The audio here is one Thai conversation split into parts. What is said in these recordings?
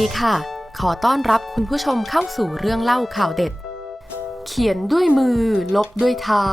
ดีค่ะ ขอต้อนรับคุณผู้ชมเข้าสู่เรื่องเล่าข่าวเด็ด เขียนด้วยมือ ลบด้วยเท้า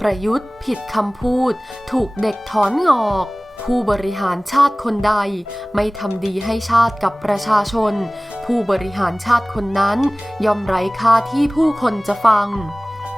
ประยุทธ์ผิดคำพูด ถูกเด็กถอนงอก ผู้บริหารชาติคนใด ไม่ทำดีให้ชาติกับประชาชน ผู้บริหารชาติคนนั้น ย่อมไร้ค่าที่ผู้คนจะฟัง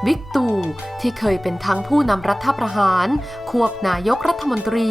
บิ๊กตู่ที่เคยเป็นทั้งผู้นำรัฐประหาร ควบนายกรัฐมนตรี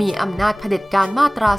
มีอำนาจเผด็จการมาตรา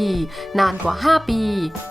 44 นานกว่า 5 ปี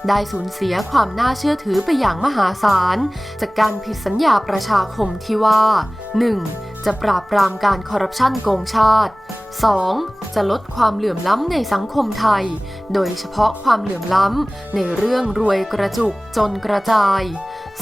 ได้สูญเสียความน่าเชื่อถือไปอย่างมหาศาล จากการผิดสัญญาประชาคมที่ว่า 1. จะปราบปรามการคอร์รัปชันโกงชาติ 2. จะลดความเหลื่อมล้ำในสังคมไทย โดยเฉพาะความเหลื่อมล้ำในเรื่องรวยกระจุกจนกระจาย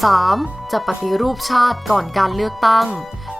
3. จะปฏิรูปชาติก่อนการเลือกตั้ง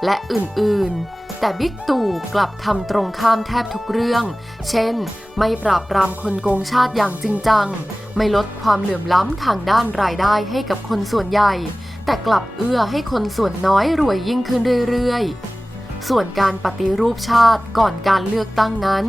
และอื่น ๆแต่บิ๊กตู่กลับทำตรงข้ามแทบทุกเรื่อง เช่น ไม่ปราบปรามคนโกงชาติอย่างจริงจัง ไม่ลดความเหลื่อมล้ำทางด้านรายได้ให้กับคนส่วนใหญ่ แต่กลับเอื้อให้คนส่วนน้อยรวยยิ่งขึ้นเรื่อยๆ ส่วนการปฏิรูปชาติก่อนการเลือกตั้งนั้น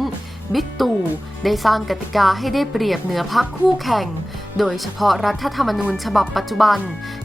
บิ๊กตู่ได้สร้างกติกาให้ได้เปรียบเหนือพักคู่แข่ง โดยเฉพาะรัฐธรรมนูญฉบับปัจจุบัน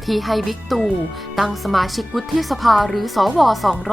ที่ให้บิ๊กตู่ตั้งสมาชิกวุฒิสภาหรือสว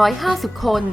250 คน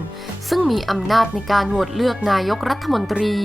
ซึ่งมีอำนาจในการโหวตเลือกนายกรัฐมนตรี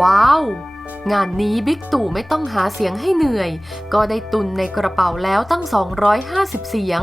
ว้าว งานนี้บิ๊กตู่ไม่ต้องหาเสียงให้เหนื่อย ก็ได้ตุนในกระเป๋าแล้วตั้ง 250 เสียง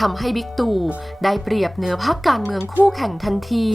ทำให้บิ๊กตู่ได้เปรียบเหนือพักการเมืองคู่แข่งทันที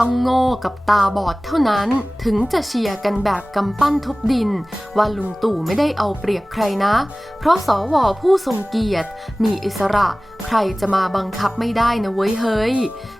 ต้องโง่กับตาบอดเท่านั้นถึงจะเชียร์กันแบบกำปั้นทุบดิน ว่าลุงตู่ไม่ได้เอาเปรียบใครนะ เพราะสวผู้ทรงเกียรติ มีอิสระ ใครจะมาบังคับไม่ได้นะเว้ยเฮ้ย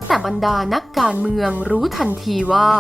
แต่บรรดานักการเมืองรู้ทันทีว่า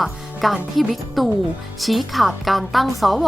การที่บิ๊กตู่ชี้ขาดการตั้งสว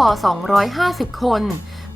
250 คน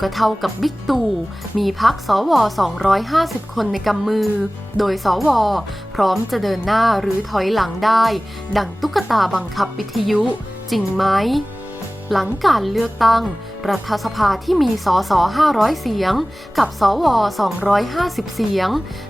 ก็เท่ากับบิ๊กตู่มีพักสว 250 คนในกำมือ โดยสว พร้อมจะเดินหน้าหรือถอยหลังได้ ดังตุ๊กตาบังคับวิทยุ จริงไหม หลังการเลือกตั้ง รัฐสภาที่มีสส500 เสียง กับสว 250 เสียง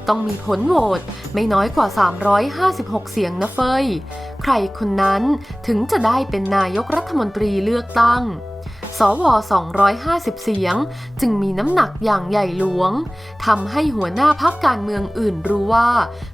ต้องมีผลโหวตไม่น้อยกว่า 356 เสียงนะเฟย ใครคนนั้นถึงจะได้เป็นนายกรัฐมนตรีเลือกตั้ง สว 250 เสียง จึงมีน้ำหนักอย่างใหญ่หลวงทำให้หัวหน้าพักการเมืองอื่นรู้ว่า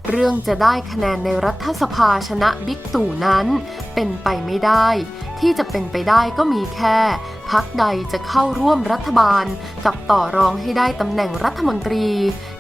เรื่องจะได้คะแนนในรัฐสภาชนะบิ๊กตู่นั้น เป็นไปไม่ได้ ที่จะเป็นไปได้ก็มีแค่พักใดจะเข้าร่วมรัฐบาล กับต่อรองให้ได้ตำแหน่งรัฐมนตรี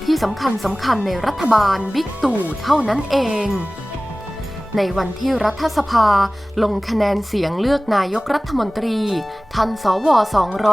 ที่สำคัญสำคัญในรัฐบาลบิ๊กตู่เท่านั้นเอง ในวันที่รัฐสภา ลงคะแนนเสียงเลือกนายกรัฐมนตรี ท่านสว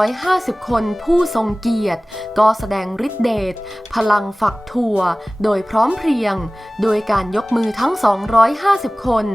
250 คนผู้ทรงเกียรติ ก็แสดงฤทธิเดชพลังฝักถั่ว โดยพร้อมเพรียง โดยการยกมือทั้ง 250 คน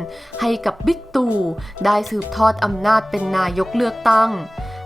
ให้กับบิ๊กตู่ได้สืบทอดอำนาจเป็นนายกเลือกตั้ง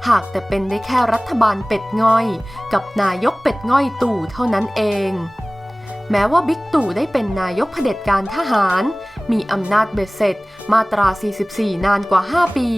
หากแต่เป็นได้แค่รัฐบาลเป็ดง่อย กับนายกเป็ดง่อยตู่เท่านั้นเอง แม้ว่าบิ๊กตู่ได้เป็นนายกเผด็จการทหาร มีอำนาจเบ็ดเสร็จ มาตรา 44 นานกว่า 5 ปี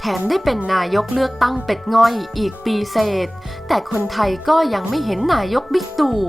แถมได้เป็นนายกเลือกตั้งเป็ดง่อยอีกปีเศษ แต่คนไทยก็ยังไม่เห็นนายกบิ๊กตู่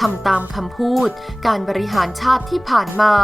ทำตามคำพูด การบริหารชาติที่ผ่านมา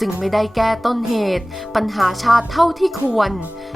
จึงไม่ได้แก้ต้นเหตุ ปัญหาชาติเท่าที่ควร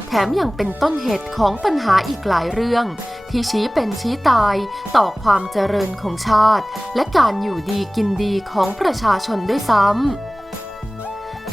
แถมยังเป็นต้นเหตุของปัญหาอีกหลายเรื่อง ที่ชี้เป็นชี้ตายต่อความเจริญของชาติ และการอยู่ดีกินดีของประชาชนด้วยซ้ำ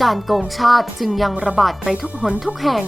การโกงชาติจึงยังระบาดไปทุกหนทุกแห่ง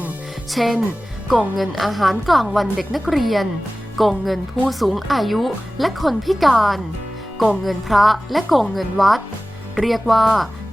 เช่น โกงเงินอาหารกลางวันเด็กนักเรียน โกงเงินผู้สูงอายุและคนพิการ โกงเงินพระและโกงเงินวัด เรียกว่า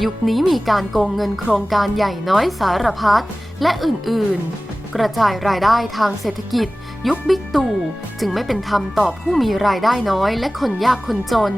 ยุคนี้มีการโกงเงินโครงการใหญ่น้อยสารพัดและอื่นๆ กระจายรายได้ทางเศรษฐกิจ ยุคบิ๊กตู่จึงไม่เป็นธรรมต่อผู้มีรายได้น้อยและคนยากคนจน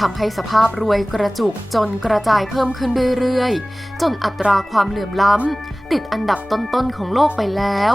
ทำให้สภาพรวยกระจุกจนกระจายเพิ่มขึ้นเรื่อยๆ จนอัตราความเหลื่อมล้ำ ติดอันดับต้นๆของโลกไปแล้ว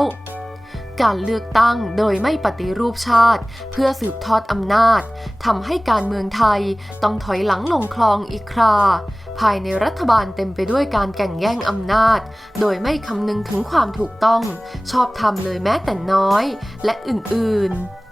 การเลือกตั้งโดยไม่ปฏิรูปชาติ เพื่อสืบทอดอำนาจทำให้การเมืองไทยต้องถอยหลังลงคลองอีกครา ภายในรัฐบาลเต็มไปด้วยการแก่งแย่งอำนาจ โดยไม่คำนึงถึงความถูกต้อง ชอบทำเลยแม้แต่น้อย และอื่นๆ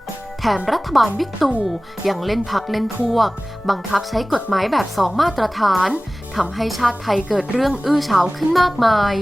แถมรัฐบาลบิ๊กตู่ยังเล่นพักเล่นพวก บังคับใช้กฎหมายแบบสองมาตรฐานทำให้ชาติไทยเกิดเรื่องอื้อเฉาขึ้นมากมาย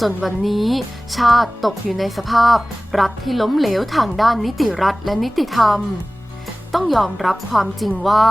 จนวันนี้ชาติตกอยู่ในสภาพ รัฐที่ล้มเหลวทางด้านนิติรัฐและนิติธรรม ต้องยอมรับความจริงว่า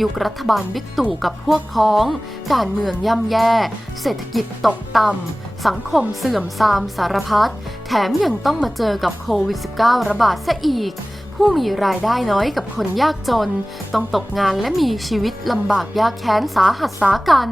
ยุครัฐบาลบิ๊กตู่กับพวกพ้อง การเมืองย่ำแย่ เศรษฐกิจตกต่ำ สังคมเสื่อมทรามสารพัด แถมยังต้องมาเจอกับโควิด -19 ระบาดซะอีก ผู้มีรายได้น้อยกับคนยากจน ต้องตกงานและมีชีวิตลำบากยากแค้นสาหัสสากัน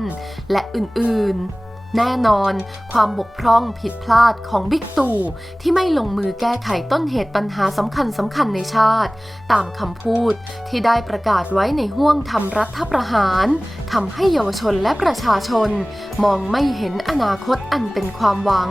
และอื่นๆแน่นอน ความบกพร่องผิดพลาดของบิ๊กตู่ที่ไม่ลงมือแก้ไขต้นเหตุปัญหาสำคัญสำคัญในชาติ ตามคำพูดที่ได้ประกาศไว้ในห่วงทำรัฐประหารทำให้เยาวชนและประชาชน มองไม่เห็นอนาคตอันเป็นความหวัง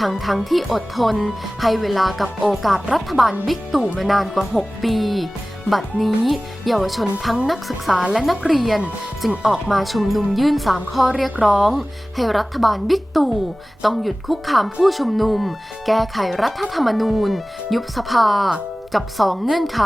ทั้งทั้งที่อดทน ให้เวลากับโอกาสรัฐบาลบิ๊กตู่มานานกว่า 6 ปี บัดนี้ เยาวชนทั้งนักศึกษาและนักเรียน จึงออกมาชุมนุมยื่น 3 ข้อเรียกร้อง ให้รัฐบาลบิ๊กตู่ต้องหยุดคุกคามผู้ชุมนุม แก้ไขรัฐธรรมนูญ ยุบสภากับ2เงื่อนไข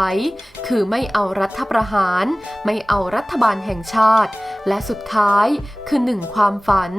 คือไม่เอารัฐประหาร ไม่เอารัฐบาลแห่งชาติ และสุดท้ายคือ1ความฝัน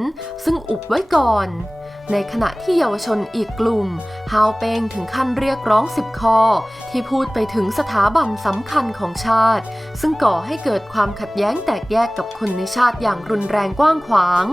ซึ่งอุบไว้ก่อน ในขณะที่เยาวชนอีกกลุ่ม ฮาวเปงถึงขั้นเรียกร้อง10ข้อ ที่พูดไปถึงสถาบันสำคัญของชาติ ซึ่งก่อให้เกิดความขัดแย้งแตกแยกกับคนในชาติอย่างรุนแรงกว้างขวาง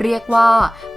เรียกว่า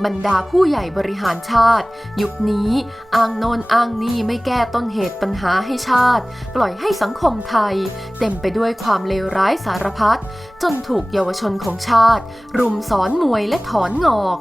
บรรดาผู้ใหญ่บริหารชาติ ยุคนี้อ้างโนนอ้างนี่ไม่แก้ต้นเหตุปัญหาให้ชาติ ปล่อยให้สังคมไทย เต็มไปด้วยความเลวร้ายสารพัดจนถูกเยาวชนของชาติ รุมสอนมวยและถอนงอก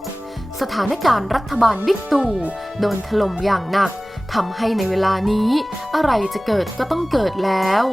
สถานการณ์รัฐบาลบิ๊กตู่โดนถล่มอย่างหนัก ทำให้ในเวลานี้ อะไรจะเกิดก็ต้องเกิดแล้ว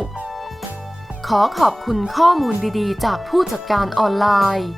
ขอขอบคุณข้อมูลดีๆ จากผู้จัดการออนไลน์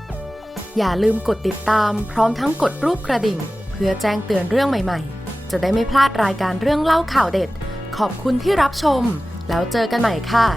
อย่าลืมกดติดตามพร้อมทั้งกดรูปกระดิ่ง เพื่อแจ้งเตือนเรื่องใหม่ๆ จะได้ไม่พลาดรายการเรื่องเล่าข่าวเด็ด ขอบคุณที่รับชม แล้วเจอกันใหม่ค่ะ